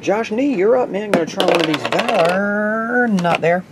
Josh Nee, you're up, man. Gonna try one of these Valor. Not there.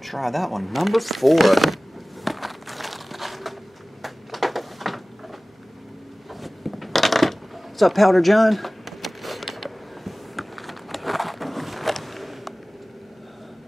Try that one. Number four. What's up, Powder John?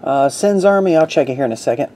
Uh, Sins Army, I'll check it here in a second.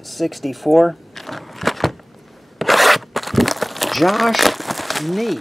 64. Josh Nee.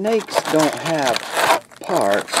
Snakes don't have parts,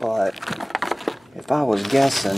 but if I was guessing,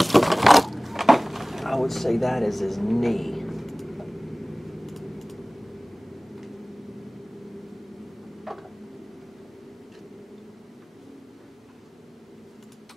I would say that is his knee.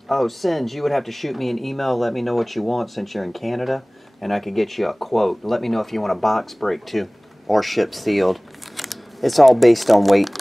Oh, Sins, you would have to shoot me an email, let me know what you want since you're in Canada, and I could get you a quote. Let me know if you want a box break too, or ship sealed. It's all based on weight.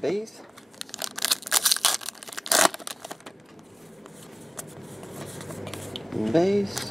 Base. Base.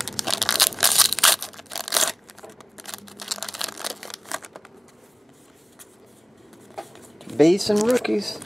Base and rookies.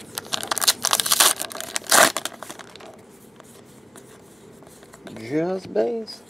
Just base.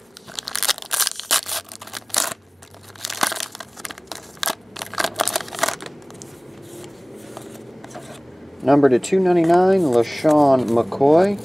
Number to 299, LeSean McCoy.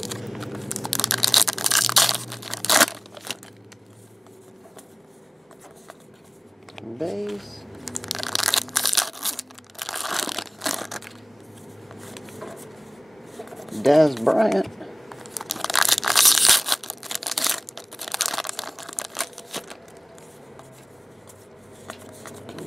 Base. Dez Bryant.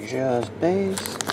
Just base.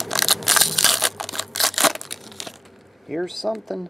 Here's something.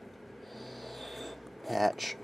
Hatch.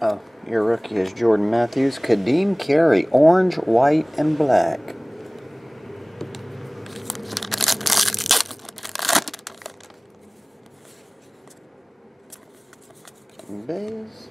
Oh, your rookie is Jordan Matthews. Ka'Deem Carey, orange, white, and black. Base.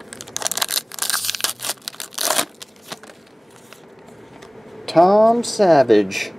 Tom Savage.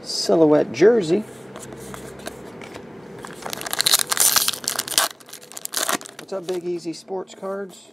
Silhouette jersey. What's up, Big Easy Sports Cards?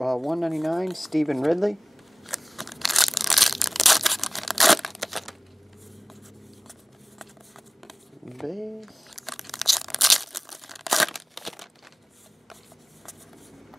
Uh, 199 Stevan Ridley. Base.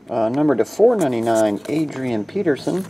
Uh, number to 499 Adrian Peterson.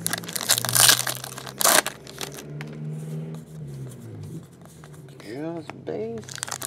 Just base.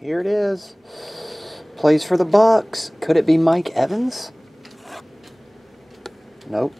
Here it is. Plays for the Bucks. Could it be Mike Evans? Nope.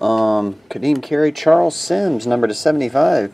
Um, Ka'Deem Carey, Charles Sims, number to 75.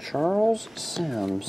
Charles Sims.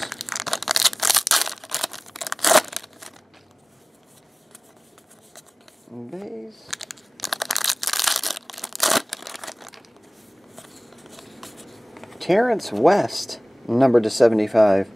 Base. Terrance West, number to 75.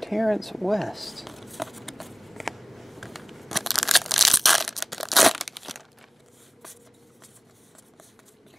Terrance West.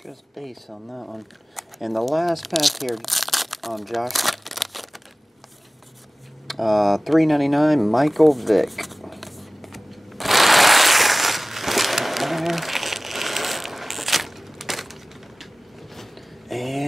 Just base on that one. And the last pack here, um, Josh. Uh, 399 Michael Vick.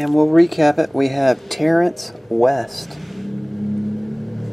And we'll recap it. We have Terrance West.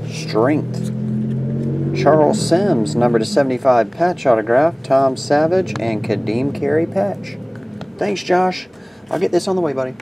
Strength. Charles Sims, number to 75 patch autograph. Tom Savage and Ka'Deem Carey patch. Thanks, Josh. I'll get this on the way, buddy.